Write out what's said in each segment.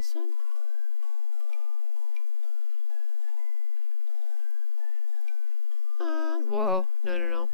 This one? Um, whoa. No, no, no.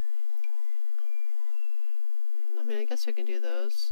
I mean, I guess we can do those.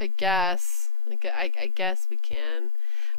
I guess. I, I, I guess we can.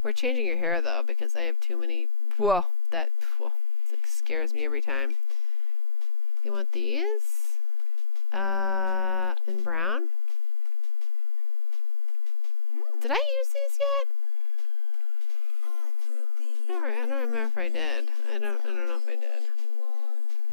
We're changing your hair, though, because I have too many... Whoa. That, whoa, that scares me every time. You want these? Uh, in brown? Did I use these yet? I I don't remember if I did. I don't. I don't know if I did.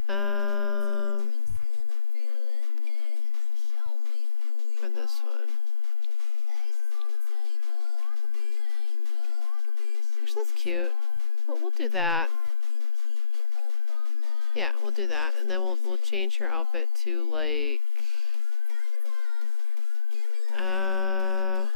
Um, for this one. Actually, that's cute. We'll, we'll do that. Yeah, we'll do that, and then we'll we'll change her outfit to like. Uh.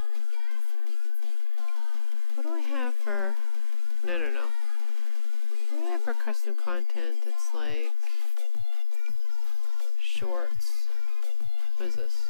What do I have for... No, no, no. What do I have for custom content that's like... Shorts? What is this?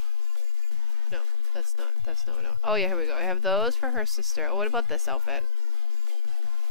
No, that's not, that's not, no. Oh yeah, here we go. I have those for her sister. Oh, what about this outfit?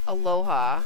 Aloha.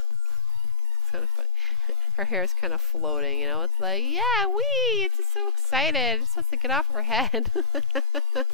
It's kind of funny. her hair is kind of floating, you know? It's like, yeah, wee! It's just so excited. It just wants to get off her head.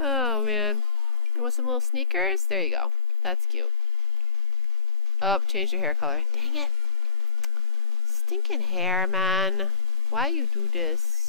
oh, man. You want some little sneakers? There you go. That's cute. Oh, change your hair color. Dang it. Stinking hair, man. Why you do this?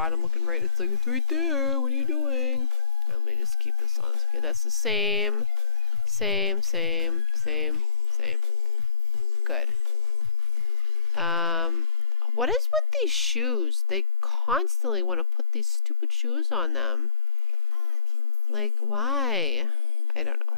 God, I'm looking right. It's like, it's right there. What are you doing? Let me just keep this on. Okay, that's the same. Same, same, same, same. Good. Um, what is with these shoes? They constantly want to put these stupid shoes on them. Like, why? I don't know.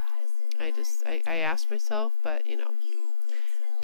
I just, I, I asked myself, but, you know.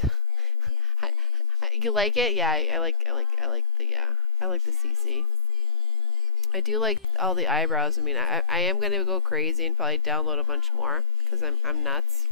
You like it? Yeah, I, I like, I like, I like the, yeah. I like the CC. I do like all the eyebrows. I mean, I, I am going to go crazy and probably download a bunch more because I'm, I'm nuts.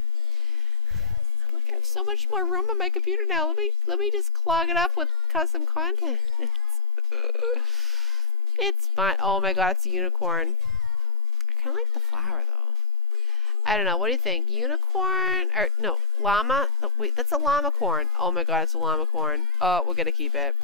Look, I have so much more room on my computer now. Let me let me just clog it up with custom content. It's, fine. Oh my god, it's a unicorn. I kind of like the flower though. I don't know. What do you think? Unicorn or no llama? Oh, wait, that's a llama corn. Oh my god, it's a llama corn. Oh, we're gonna keep it.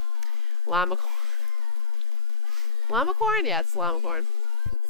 Llama corn. Llama corn? Yeah, it's llama corn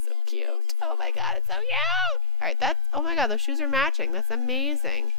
so cute. Oh my god, it's so cute! Alright, that's- oh my god, those shoes are matching. That's amazing.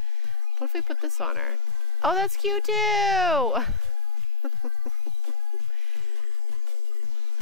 What if we put this on her? Oh, that's cute too!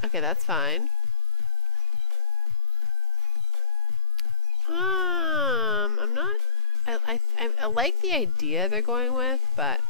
okay, that's fine. Um, I'm not... I, I, I like the idea they're going with, but...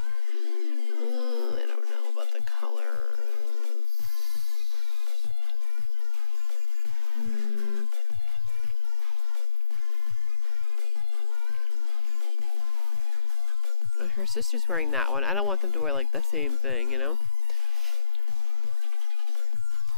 Her sister's wearing that one. I don't want them to wear like the same thing, you know?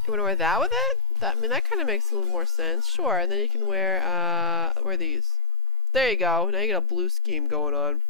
You want to wear that with it? That, I mean, that kind of makes a little more sense. Sure, and then you can wear, uh, wear these. There you go. Now you get a blue scheme going on.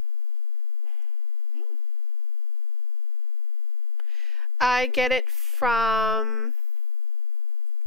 I get it from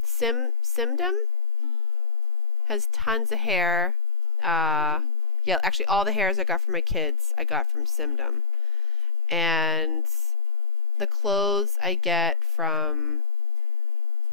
Sim Simdom. Has tons of hair. Uh, yeah, actually, all the hairs I got from my kids, I got from Simdom, and the clothes I get from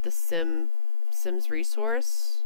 the Sim Sims resource.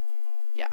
Yeah,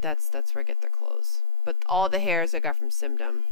that's that's where I get the clothes. But all the hairs I got from Simdom.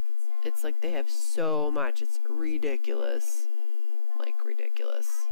It's like they have so much. It's ridiculous like ridiculous.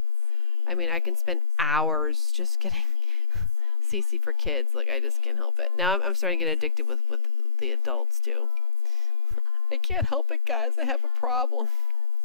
I mean, I can spend hours just getting CC for kids. Like, I just can't help it. Now I'm, I'm starting to get addicted with, with the adults, too. I can't help it, guys. I have a problem.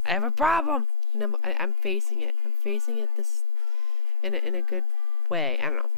I have a problem! And I'm, I, I'm facing it. I'm facing it this in a, in a good way. I don't know.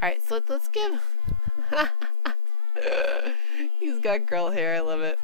Alright, so let, let's give... He's got girl hair. I love it.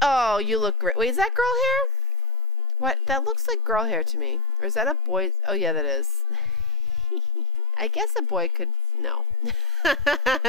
Oh, you look great. Wait, is that girl hair? What? That looks like girl hair to me. Or is that a boy? Oh, yeah, that is. I guess a boy could... No.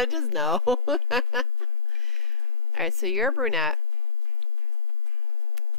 Just no. Alright, so you're a brunette.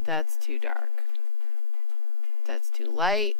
That's too dark. That's too light.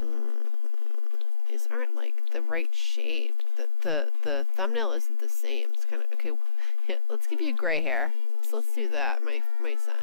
Mm, these aren't like the right shade. The, the, the thumbnail isn't the same. It's kind of... Okay, let's give you gray hair. So let's do that, my, my son.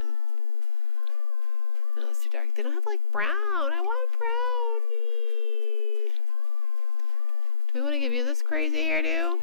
No, it's too dark. They don't have like brown. I want brown. Do we want to give you this crazy hairdo?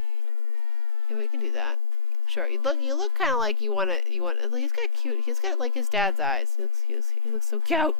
Yeah, we can do that. Sure. You look. You look kind of like you want to. You want. He's got cute. He's got like his dad's eyes. He looks. He looks, he looks so cute.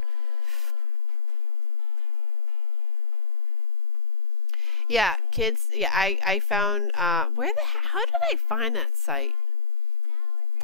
Yeah, kids. Yeah, I I found. Uh, where the how did I find that site?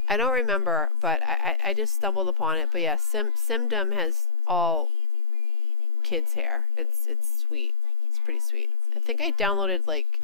I don't remember, but I, I, just stumbled upon it. But yeah, Sim Simdom has all kids hair. It's it's sweet. It's pretty sweet. I think I downloaded like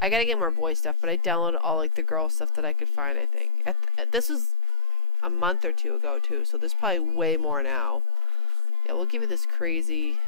I gotta get more boy stuff, but I downloaded all like the girl stuff that I could find. I think at, at, this was a month or two ago too, so there's probably way more now. Yeah, we'll give you this crazy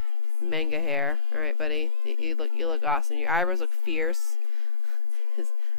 manga hair. All right, buddy, you, you look you look awesome. Your eyebrows look fierce.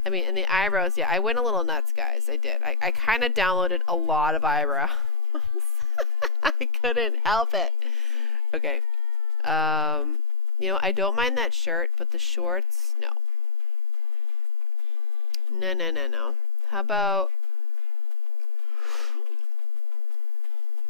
I mean, and the eyebrows, yeah, I went a little nuts, guys. I did. I, I kind of downloaded a lot of eyebrows. I couldn't help it. Okay. Um, you know, I don't mind that shirt, but the shorts, no. No, no, no, no. How about...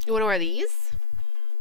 You want to wear these?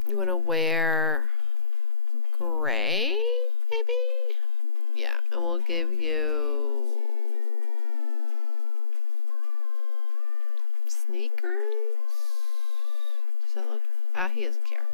You want to wear gray, maybe? Yeah, and we'll give you sneakers? Does that look... Ah, he doesn't care.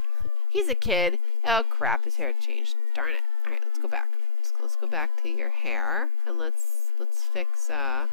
He's a kid. Oh, crap. His hair changed. Darn it. Alright, let's go back. Let's go, let's go back to your hair. And let's... Let's fix, uh...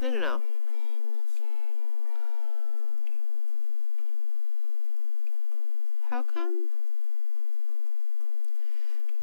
No, no, no. How come?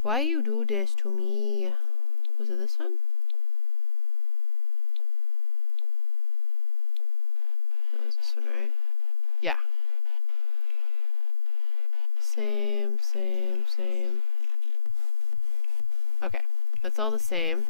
Why you do this to me? Was it this one? This one, right? Yeah. Same, same, same. Okay, that's all the same.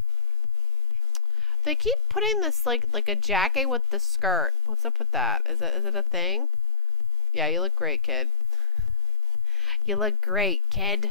They keep putting this like like a jacket with the skirt. What's up with that? Is it is it a thing? Yeah, you look great, kid. You look great, kid.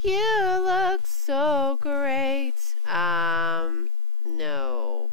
You look so great. Um, no.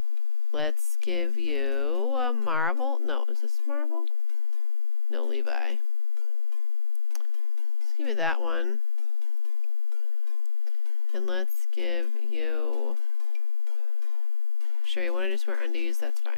Let's give you a Marvel. No, is this Marvel? No, Levi. Let's give you that one. And let's give you... Sure, you want to just wear undies? That's fine.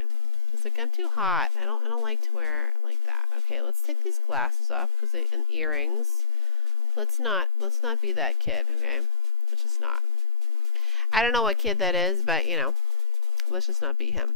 It's like, I'm too hot. I don't I don't like to wear like that. Okay, let's take these glasses off because and earrings. Let's not let's not be that kid, okay? Let's just not. I don't know what kid that is, but you know, Let's just not be him.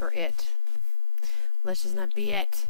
Or it. Let's just not be it.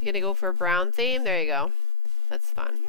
You gonna go for a brown theme? There you go. That's fun.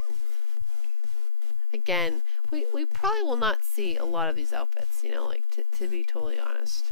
Again, we, we probably will not see a lot of these outfits, you know, like, to, be totally honest.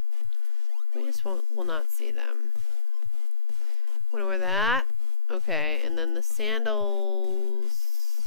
We just won't, will not see them. Wanna wear that? Okay, and then the sandals...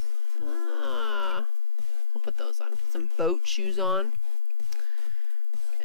Ah, I'll put those on. Put some boat shoes on.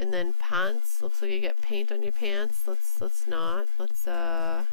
And then pants. Looks like you get paint on your pants. Let's let's not. Let's uh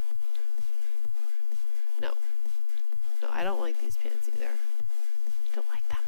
No. No, I don't like these pants either. Don't like them.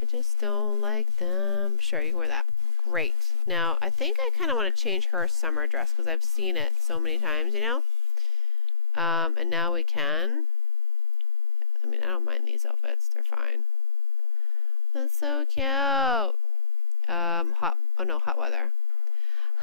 I just don't like them. Sure, you can wear that. Great. Now, I think I kind of want to change her summer dress because I've seen it so many times, you know? Um, and now we can. I mean, I don't mind these outfits. They're fine. That's so cute. Oh no, hot weather.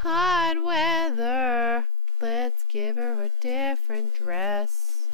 Hot weather. Let's give her a different dress.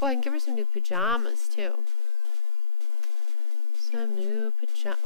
Oh, I can give her some new pajamas too. Some new pajamas.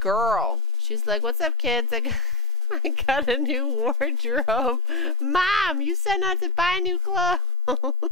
Girl. She's like, what's up kids? I got, I got a new wardrobe. Mom, you said not to buy new clothes.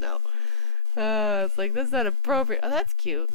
no. Uh, it's like, that's not appropriate. Oh, that's cute.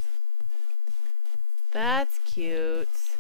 That's cute.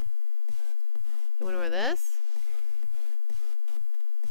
You want to wear this?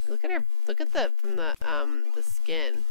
Look at her. Look at the from the um the skin.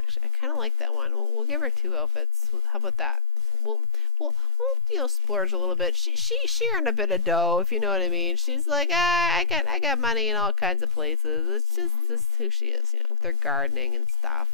Actually, I kind of like that one. We'll, we'll give her two outfits. How about that? We'll, we'll, we'll, you know, splurge a little bit. She, she, she earned a bit of dough, if you know what I mean. She's like, ah, I got, I got money in all kinds of places. It's just, just who she is, you know, with her gardening and stuff.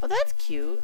Oh, that's cute.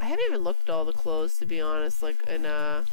I haven't even looked at all the clothes, to be honest, like, in, uh,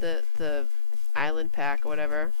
the, the island pack or whatever.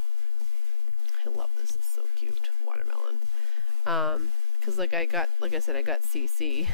I love this. It's so cute. Watermelon. Um, cause like I got, like I said, I got CC.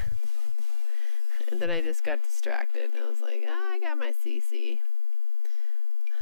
and then I just got distracted. And I was like, ah, I got my CC.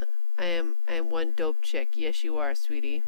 I am, I am one dope chick. Yes, you are, sweetie.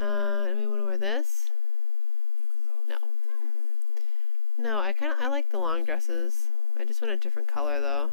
Uh, do we want to wear this? No. No, I kind of, I like the long dresses. I just want a different color though.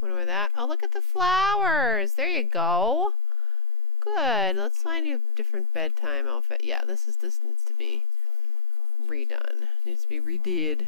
To wear that? Oh, look at the flowers. There you go. Good. Let's find you a different bedtime outfit. Yeah, this is this needs to be redone. Needs to be redid.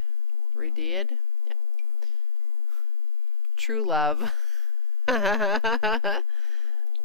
Redid? Yeah. True love. oh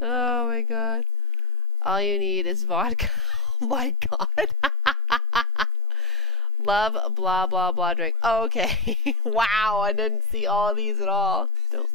my god. All you need is vodka. oh my god. love blah blah blah drink. Oh, okay. wow, I didn't see all of these at all. Don't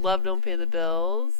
love don't pay the bills.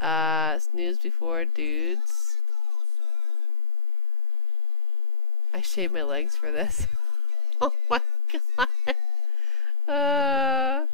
Uh snooze before dudes. I shaved my legs for this. oh my god. Uh,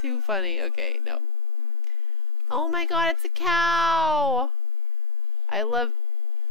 too funny. Okay, no. Oh my god, it's a cow! I love,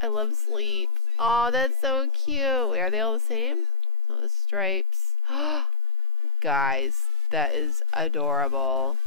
I love sleep. Oh, that's so cute. Are they all the same? Oh, the stripes. Guys, that is adorable.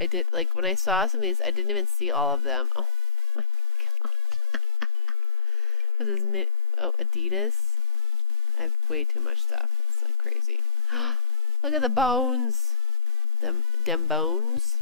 I did, like, when I saw some of these, I didn't even see all of them. Oh my god. this is Oh, Adidas. I have way too much stuff. It's like crazy. Look at the bones. Them, them bones.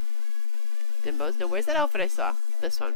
Them bones. No, where's that outfit I saw? This one.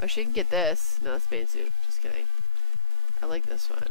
Oh, she can get this. No, that's Bane suit. Just kidding. I like this one.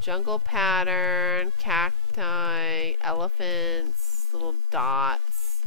Jungle pattern, cacti, elephants, little dots.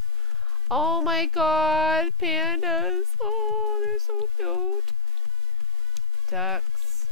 Oh my god, pandas. Oh, they're so cute ducks.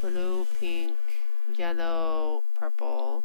Blue, pink, yellow, purple.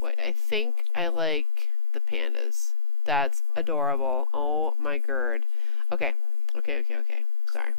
Wait, I think I like the pandas. That's adorable. Oh my god. Okay. Okay, okay, okay. Sorry.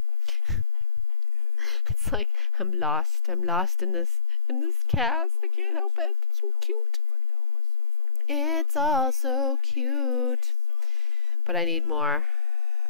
it's like I'm lost. I'm lost in this in this cast. I can't help it. so cute. It's all so cute. But I need more.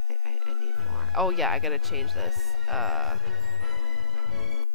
I, I, I need more. Oh yeah, I gotta change this. Uh,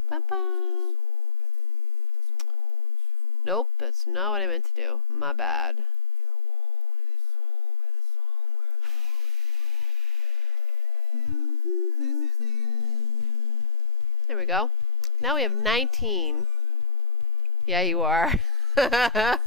ba -ba. Nope, that's not what I meant to do. My bad. There we go. Now we have 19. Yeah, you are.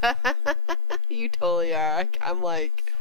you totally are. I'm like,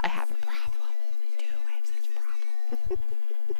I have a problem. I do. I have such a problem.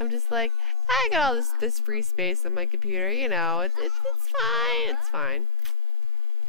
I'm just like, I got all this, this free space on my computer, you know, it, it, it's fine, it's fine.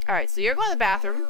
Alright, so you're going to the bathroom.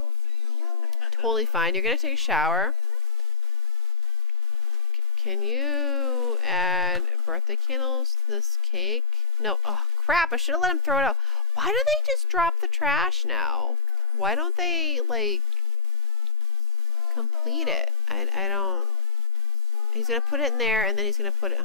Totally fine. You're going to take a shower. Can you add birthday candles to this cake? No, oh crap, I should have let him throw it out. Why do they just drop the trash now? Why don't they, like, complete it? I, I don't... He's going to put it in there, and then he's going to put it...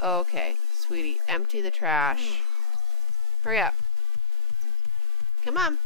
Oh. Okay, sweetie, empty the trash. Hmm. Hurry up. Come on.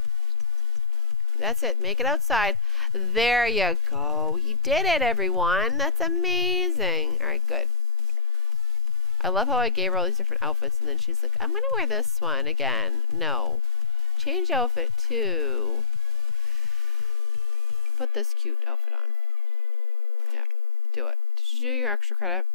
That's it. Make it outside. There you go. You did it, everyone. That's amazing. All right, good. I love how I gave her all these different outfits, and then she's like, I'm going to wear this one again. No. Change outfit, too. Put this cute outfit on. Yeah, do it. Did you do your extra credit?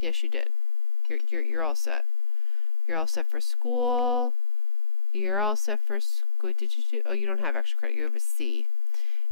Yes, you did. You're, you're, you're all set. You're all set for school. You're all set for school. Did you do? Oh, you don't have extra credit. You have a C.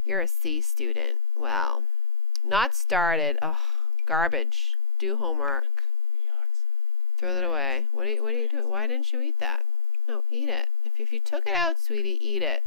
You're a C student. Well, not started. Oh, garbage. Do homework. Throw that away. What are you, what are you doing? Why didn't you eat that? No, eat it. If, if you took it out, sweetie, eat it.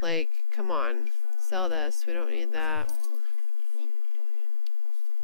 Like, come on. Sell this. We don't need that.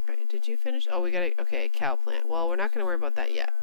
Right, did you finish? Oh, we gotta, okay, cow plant. Well, we're not gonna worry about that yet.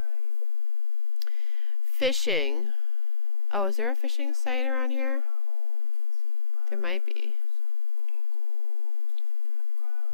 Fishing. Oh, is there a fishing site around here? There might be.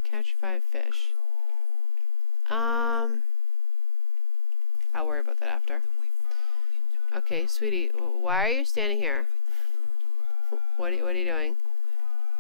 Catch five fish. Um, I'll worry about that after. Okay, sweetie, why are you standing here? What are you, what are you doing?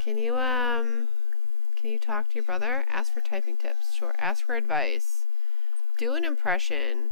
Can you, um, can you talk to your brother? Ask for typing tips. Sure. Ask for advice. Do an impression.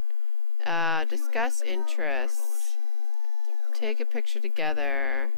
Uh, discuss interests. Take a picture together.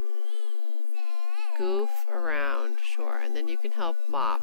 Goof around. Sure. And then you can help mop.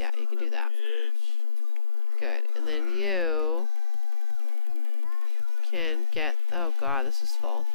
Yeah, you can do that. Good. And then you can get... Oh god, this is full.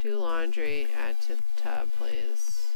Do laundry. Add to the tub, please.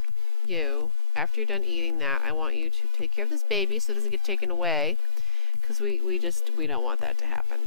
You, after you're done eating that, I want you to take care of this baby so it doesn't get taken away. Because we, we just, we don't want that to happen.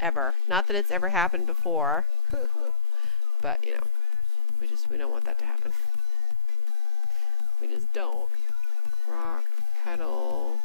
Ever. Not that it's ever happened before. but, you know, we just, we don't want that to happen. We just don't. Rock, cuddle,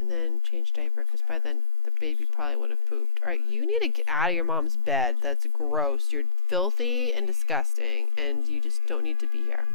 and then change diaper because by then the baby probably would have pooped. Alright, you need to get out of your mom's bed. That's gross. You're filthy and disgusting and you just don't need to be here.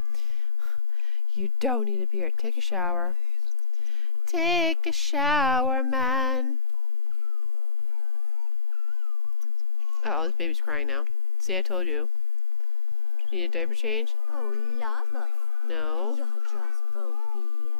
You don't need to be here. Take a shower. Take a shower, man. Oh, this baby's crying now. See, I told you. You need a diaper change? Oh, lava. No. You're just Bobia.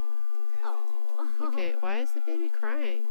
Oh. Okay, why is the baby crying?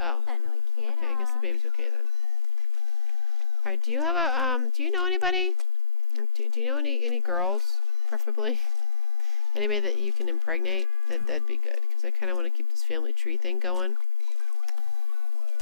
Oh. Okay, I guess the baby's okay then. Alright, do you have a, um, do you know anybody? Do, do you know any, any girls, preferably? Anybody that you can impregnate? That, that'd be good, because I kind of want to keep this family tree thing going.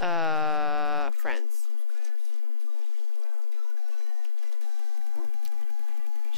Uh, friends.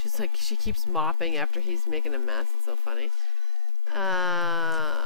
She's like, she keeps mopping after he's making a mess. It's so funny. Uh,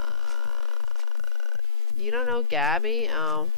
you don't know Gabby? Oh,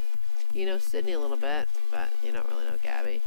you know Sydney a little bit, but you don't really know Gabby.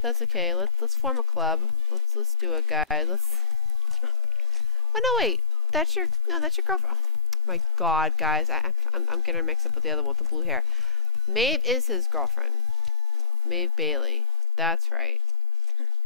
That's okay. Let's let's form a club. Let's let's do it, guys. Let's. Oh no, wait. That's your no. That's your girlfriend. Oh, my God, guys, I I'm I'm getting mixed up with the other one with the blue hair. Maeve is his girlfriend. Maeve Bailey. That's right.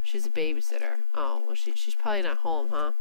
She's a babysitter. Oh, well, she she's probably not home, huh?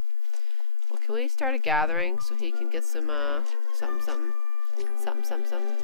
Well, can we start a gathering so he can get some, uh, something, something. Something, something, something.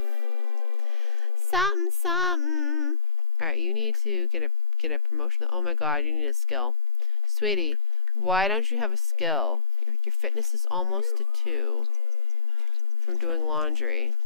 Something, something. Alright, you need to get a, get a promotion. Oh my god, you need a skill. Sweetie, why don't you have a skill? Your, your fitness is almost a 2 from doing laundry.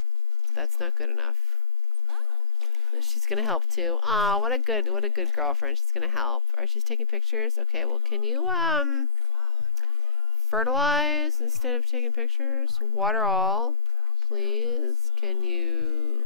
That's not good enough. She's gonna help too. Aw, what a good, what a good girlfriend. She's gonna help. Alright, she's taking pictures. Okay, well, can you, um fertilize instead of taking pictures? Water all, please. Can you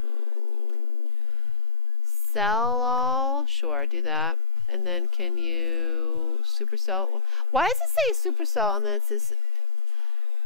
sell all? Sure, do that. And then can you supercell? Why does it say supercell and then it says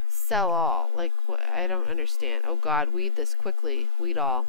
sell all? Like, I don't understand. Oh god, weed this quickly. Weed all.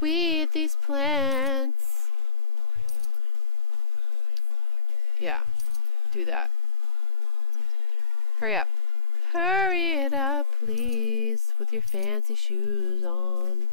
Weed these plants. Yeah, do that. Hurry up. Hurry it up, please, with your fancy shoes on.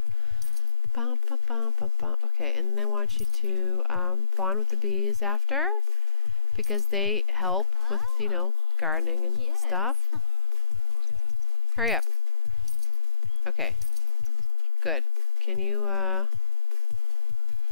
Bum, bum, bum, bum, bum. Okay, and then I want you to um, bond with the bees after, because they help with, you know, gardening and yes. stuff. Hurry up. Okay. Good. Can you, uh...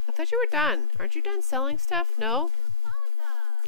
I thought you were done. Aren't you done selling stuff? No?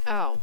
Oh.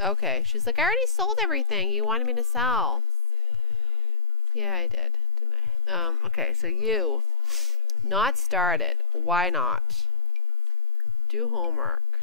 Okay. She's like, I already sold everything you wanted me to sell. Yeah, I did, didn't I? Um, okay, so you. Not started. Why not? Do homework.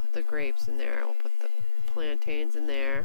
Put the grapes in there. We'll put the plantains in there.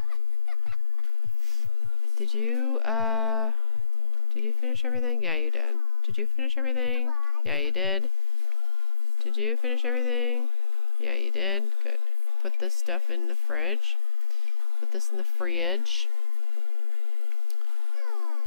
Did you, uh... Did you finish everything? Yeah, you did. Did you finish everything? Yeah, you did. Did you finish everything? Yeah, you did. Good put this stuff in the fridge. Put this in the fridge.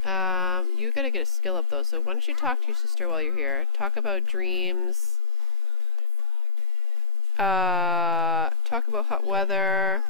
Um, you gotta get a skill up though, so why don't you talk to your sister while you're here? Talk about dreams. Uh, talk about hot weather.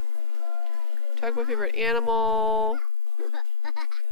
Talk about favorite animal.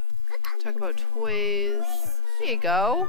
Talk about toys. There you go.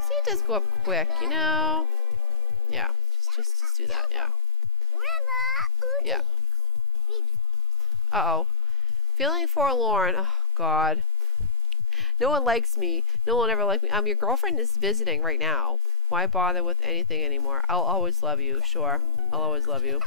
See, it does go up quick, you know? Yeah, just, just, just do that, yeah. Yeah. Uh-oh. Feeling forlorn. Oh, God. No one likes me. No one ever liked me. Um, your girlfriend is visiting right now. Why bother with anything anymore? I'll always love you, sure. I'll always love you.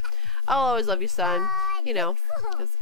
I'll always love you, son. You know,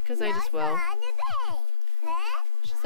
because I just will.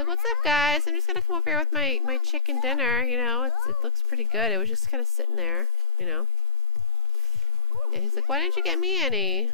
Like, what's up, guys? I'm just to come over here with my, my chicken dinner. You know, it's, it looks pretty good. It was just kind of sitting there, you know. Yeah, he's like, why didn't you get me any?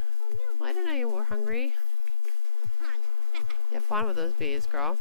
Well, I didn't know you were hungry. Yeah, bond with those bees, girl.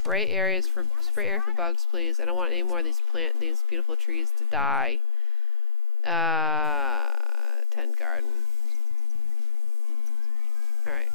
Spray areas for spray area for bugs, please. I don't want any more of these plant these beautiful trees to die. Uh, tent garden. All right.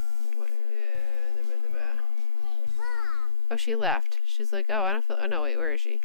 Oh, she left. She's like, oh, I don't feel. Oh no, wait, where is she?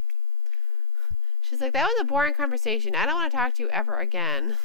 She's like, that was a boring conversation. I don't want to talk to you ever again.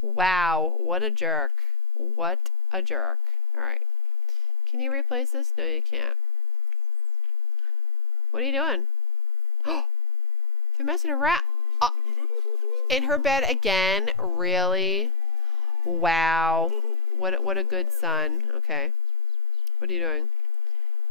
Wow, what a jerk. What a jerk. Alright. Can you replace this? No, you can't. What are you doing? Oh, they're messing around. Oh, in her bed again? Really? Wow. What, what a good son. Okay. What are you doing?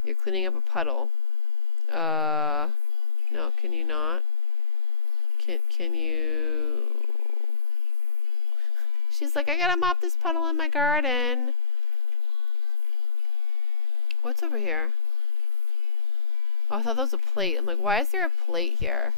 You're cleaning up a puddle. Uh, no, can you not? Can, can you... She's like, I gotta mop this puddle in my garden. What's over here? Oh, I thought that was a plate. I'm like, why is there a plate here?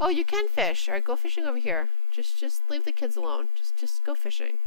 Oh, you can fish. All right, go fishing over here. Just, just leave the kids alone. Just, just go fishing.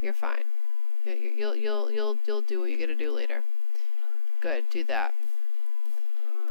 You're fine. You, you'll, you'll, you'll, you'll do what you gotta do later. Good, do that.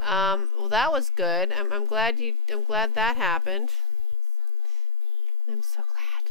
Um, well, that was good. I'm, I'm glad you. I'm glad that happened. I'm so glad.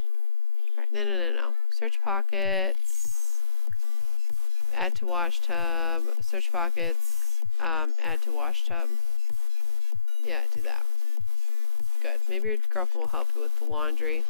All right, no, no, no, no. Search pockets. Add to wash tub. Search pockets um, add to wash tub. Yeah, do that. Good. Maybe your girlfriend will help you with the laundry.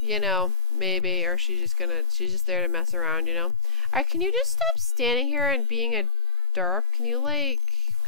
You know, maybe, or she's just gonna, she's just there to mess around, you know? Alright, can you just stop standing here and being a derp? Can you, like,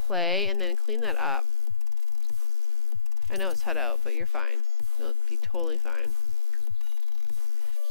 play and then clean that up? I know it's hut out, but you're fine. You'll be totally fine.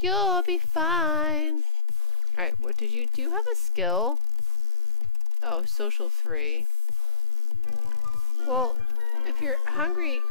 You'll be fine. Alright, what did you, do you have a skill? Oh, social three. Well, if you're hungry,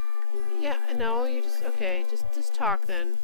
yeah, no, you just, okay, just, just talk then.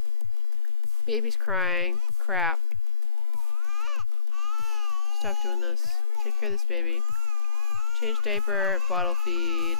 Baby's crying. Crap. Stop doing this. Take care of this baby. Change diaper, bottle feed.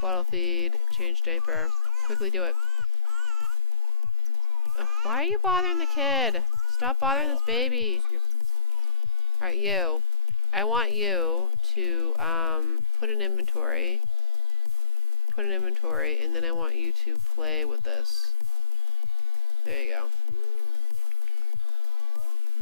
Bottle feed, change diaper. Quickly do it. Ugh, why are you bothering the kid? Stop bothering this baby. Alright, you. I want you to um, put an inventory, put an inventory, and then I want you to play with this. There you go.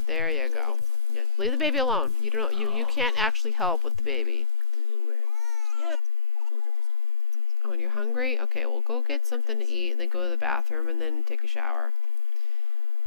There you go. Yeah, leave the baby alone. You don't. You you can't actually help with the baby. Oh, and you're hungry? Okay, well go get something to eat, then go to the bathroom, and then take a shower.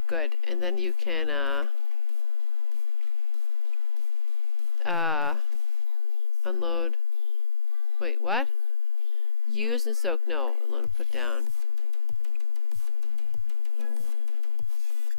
Good. And then you can uh, uh, unload. Wait, what? Use and soak. No, unload and put down.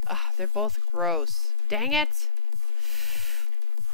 Ugh, they're both gross. Dang it!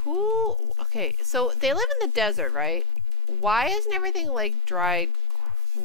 Who? Okay, so they live in the desert, right? Why isn't everything like dried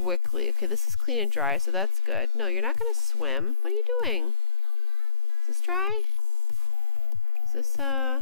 quickly? Okay, this is clean and dry, so that's good. No, you're not gonna swim. What are you doing? Is this dry? Is this, uh...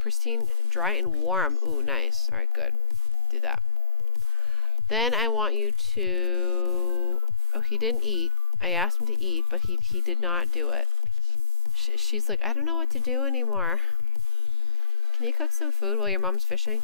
Pristine, dry, and warm. Ooh, nice. Alright, good. Do that. Then I want you to... Oh, he didn't eat. I asked him to eat, but he, he did not do it. Sh she's like, I don't know what to do anymore. Can you cook some food while your mom's fishing?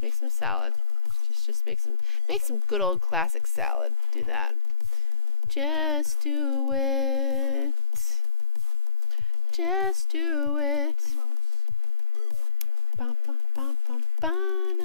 Make some salad. Just just make some make some good old classic salad. Do that. Just do it. Just do it. Bum, bum, bum,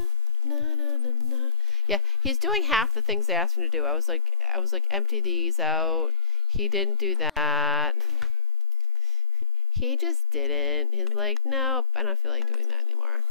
na, na, na. Yeah, he's doing half the things they asked him to do. I was like, I was like, empty these out. He didn't do that. He just didn't. He's like, nope, I don't feel like doing that anymore.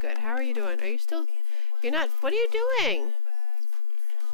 Good. How are you doing? Are you still? You're not. What are you doing?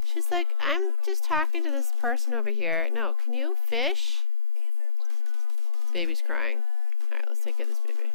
She's like, I'm just talking to this person over here. No, can you fish? Baby's crying. Alright, let's take care of this baby.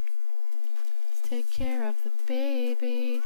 Let's take care of the baby.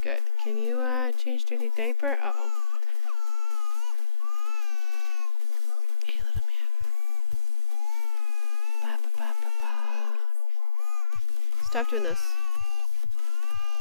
Good. Can you uh, change dirty diaper? Uh oh. Stop doing this.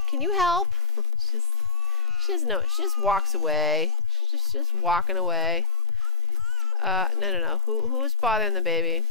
Can you help? She's she doesn't know. She just walks away. She's just just walking away. Uh, no, no, no. Who who's bothering the baby?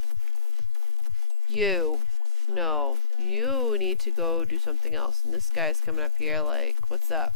You. No, you need to go do something else. And this guy's coming up here like, what's up?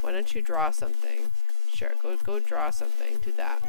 Why don't you draw something? Sure, go go draw something. Do that.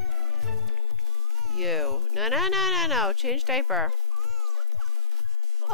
You. No, no, no, no, no. Change diaper.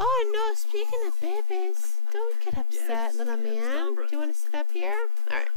Oh no, speaking of babies, don't get upset, Yes, little yes, man. Do you want to sit up here? Alright.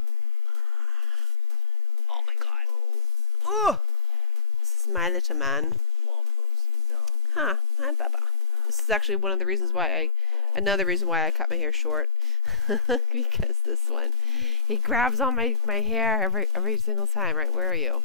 Oh my god. Oh! This is my little man. Huh, hi Bubba. This is actually one of the reasons why I, another reason why I cut my hair short. because this one, he grabs on my, my hair every, every single time. Right, where are you?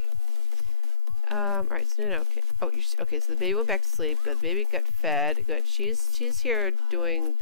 Um, alright, so no, no, okay. Oh, okay, so the baby went back to sleep. Good, the baby got fed. Good, she's, she's here doing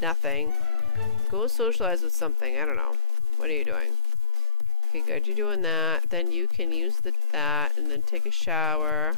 nothing. Go socialize with something, I don't know. What are you doing? Okay, good, you're doing that. Then you can use the, that and then take a shower.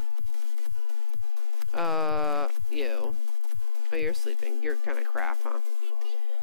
Uh, you. Oh, you're sleeping. You're kind of crap, huh?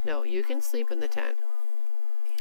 No, you can sleep in the tent.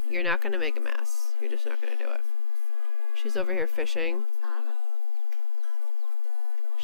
You're not going to make a mess. You're just not going to do it. She's over here fishing. Ah.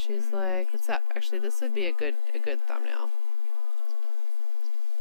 She's like, "What's up?" Actually, this would be a good a good thumbnail.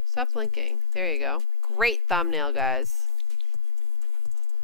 Stop blinking. There you go. Great thumbnail, guys.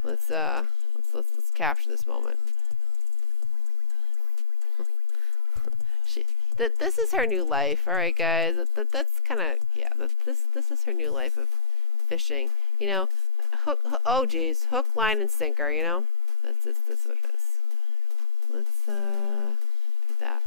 Let's uh let's let's, let's capture this moment. she th this is her new life. All right, guys. That, that that's kind of yeah. That, this this is her new life of fishing. You know, hook. hoo- oh, geez, hook, line, and sinker. You know, that's that's, that's what it is. Let's uh that.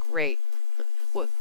Great.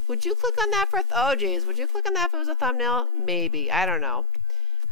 Would, you click on that for th- oh geez would you click on that if it was a thumbnail maybe I don't know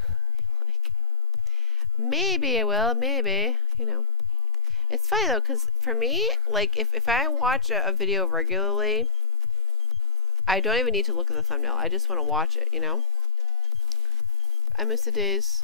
like maybe I will maybe you know it's funny though because for me like if, if I watch a, a video regularly I don't even need to look at the thumbnail I just want to watch it you know I miss the days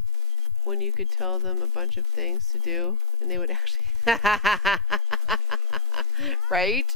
when you could tell them a bunch of things to do and they would actually right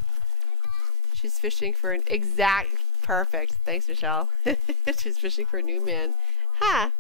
She's fishing for an exact perfect. Thanks, Michelle. She's fishing for a new man. Ha!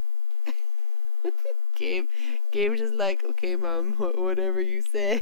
Gabe, Gabe just like, okay, mom, wh- whatever you say.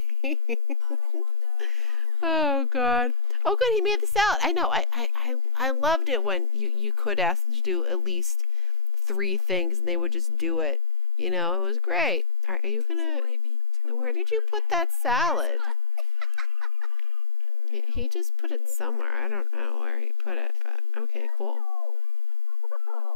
oh God. Oh, good, he made the salad. I know. I, I, I, I loved it when you you could ask them to do at least three things and they would just do it. You know, it was great. Are, are you gonna? Where did you put that salad? He, he just put it somewhere. I don't know where he put it, but okay, cool.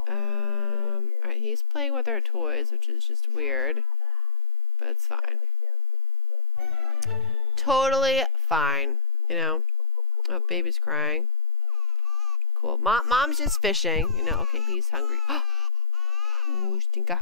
Um, alright, he's playing with our toys, which is just weird, but it's fine. Totally fine, you know. Oh, baby's crying. Cool. Mom, mom's just fishing, you know. Okay, he's hungry. Ooh, stinka.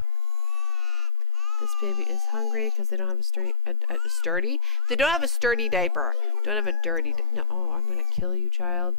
This baby is hungry because they don't have a sturdy, a, a sturdy. They don't have a sturdy diaper. Don't have a dirty. Di no, oh, I'm gonna kill you, child.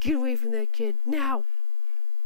Get away from that kid now.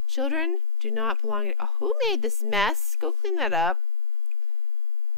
Children do not belong. Oh, who made this mess? Go clean that up.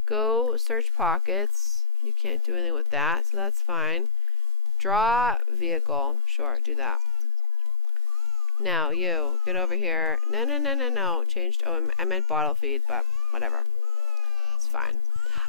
Go search pockets. You can't do anything with that, so that's fine. Draw vehicle. Sure, do that. Now, you, get over here. No, no, no, no, no. Changed. Oh, I meant bottle feed, but whatever. It's fine.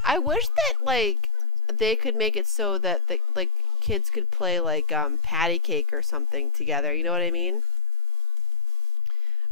I wish that, like, they could make it so that, the, like, kids could play, like, um, patty cake or something together. You know what I mean?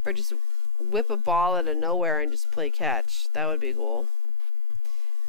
Or just whip a ball out of nowhere and just play catch. That would be cool.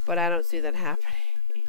But I don't see that happening.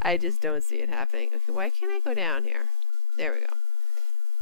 I just don't see it happening. Okay, why can't I go down here? There we go.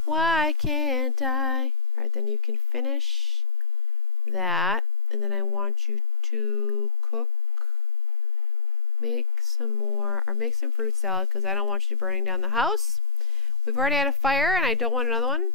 Why can't I? Alright, then you can finish that. And then I want you to cook. Make some more, or make some fruit salad because I don't want you burning down the house. We've already had a fire and I don't want another one.